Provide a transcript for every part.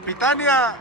Capitania.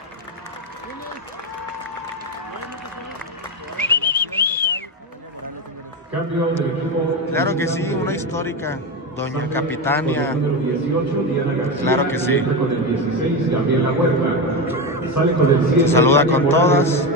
Claro que sí, una histórica. Doña Capitania. Número 18, Diana García. Claro que sí. Entra con el 16, Gabriela Huerta. Sale con el 7. Se saluda con todas.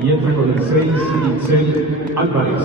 Y entra con el 6, Itzel Álvarez.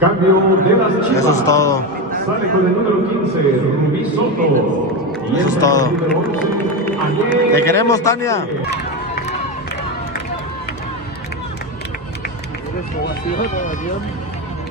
Cambio de las chivas. Eso es todo. Sale con el número 15, Rubí Soto. Y Eso es todo. el número 11, Ayer. Te queremos, Tania.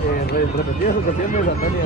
Eh, re- repetidas ocasiones, Antonia.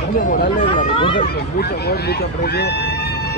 Tania Morales la recoge con mucho amor, mucho aprecio.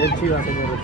El Chivas, señores.